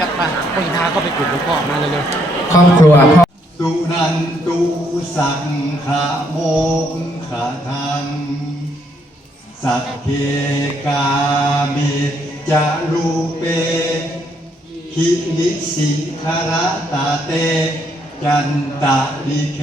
ป๊บมาคนทาก็ไปกลุ่มหลวงพ่อมาเร็วครอบครัวพ่อตุนันตุสังขะโมงขะทังสัพเพกามิจารูเปหินิสิขระตาเต จันตะลิเค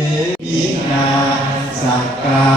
อินาสักกา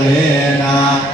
เลนะ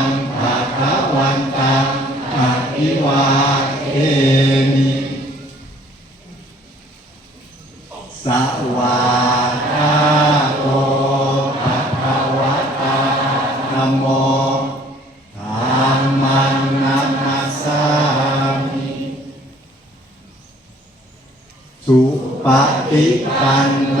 ปันโน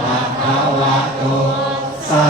ภะคะวะโต สา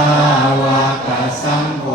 วกสังโฆ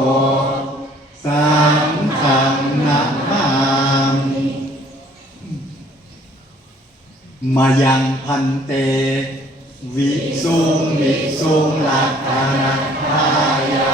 สังฆังนะมามิมายังพันเต วิสุงวิสุงลักขณาทายา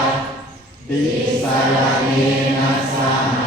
ดิสารเนนะสห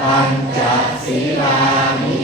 ปัญจศีลานิ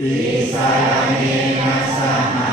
อิสารเนนะสหะ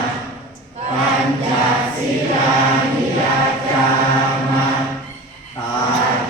ปัญจศีลานิยจามะตา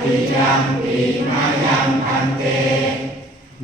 ติยัมปิมายังพันเต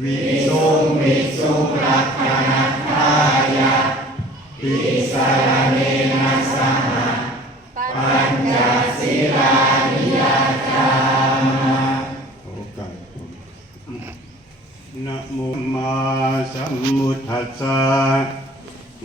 วิสุงวิสุงรักขณาทายะอิสารเน นะโมมาสัมมุทัสสะ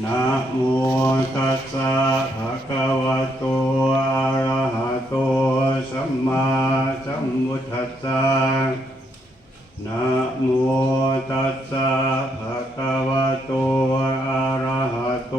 นะโมตัสสะภะคะวะโตอะระหะโตสัมมาสัมพุทธัสสะนะโมตัสสะภะคะวะโตอะระหะโต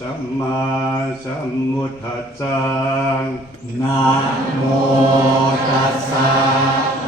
สัมมาสัมพุทธัสสะนะโมตัสสะ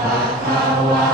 ภะคะวะ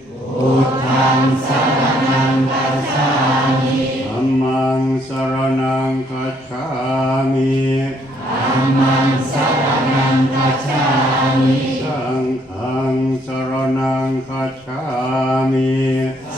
พุทธังสรณังคัจฉามิธัมมังสรนังคัจฉามิธัมมังสรณังคัจฉามิสังฆังสรนังคัจฉามิ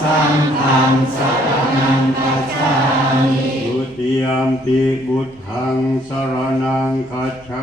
สังฆังสรณังคัจฉามิทุติยมปิบุทังสรนังคัจฉา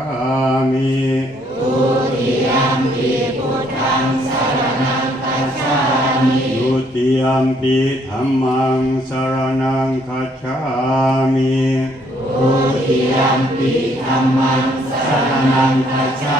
มปิธัมมังสรนังคัจฉามิทุติยมปิธัมมังสรณังคัจฉา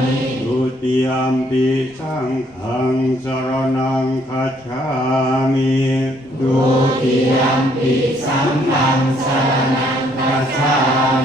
มิทุติยมปิสังฆังสรนังคัจฉามิทุติยมปิสังฆังสรณังคัจฉา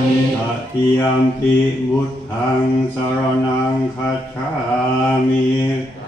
มิตติยมปิบุทังสรนังคัจฉามิ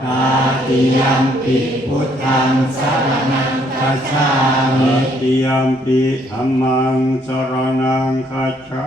ตาติยมปิพุทธังสรณังคัจฉามิติยมปิธัมมังสรนังคัจฉา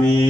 มิ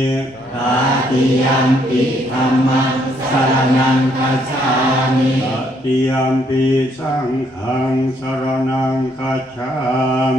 ตาติยมปิธัมมังสรณังคัจฉามิ ตติยมปิสังฆังสรนังคัจฉา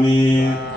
มิ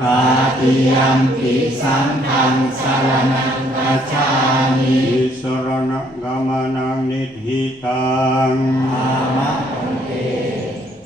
ตาติยมปิสังฆังสรณังคัจฉามิอิสรณกามนังนิธิตังอามะปันเต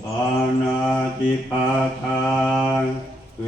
ปานาติปาทานเว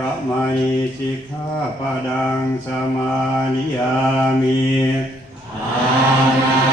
ระมณีสิกขาปดังสมานิยามิอานา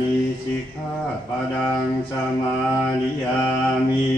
นิสิกขาปดังสมาธิยามิ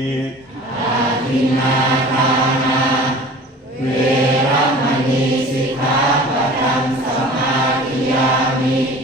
อาทินาทานาเวรมณีสิกขาปดังสมาธิยามิ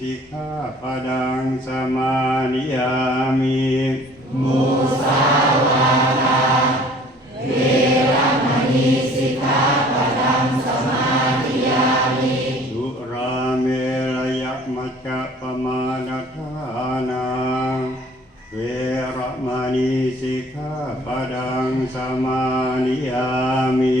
สิกขาปะดังสมาธิยามิ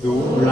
สุร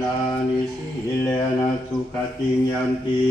นานิสีเลนะสุขติงยันติ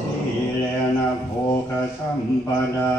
สีเลนะโภคสัมปดา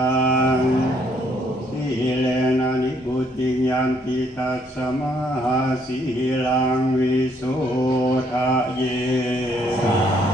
สีเลนะนิพุติยันติตัสสมาสีลังวิโสทะเย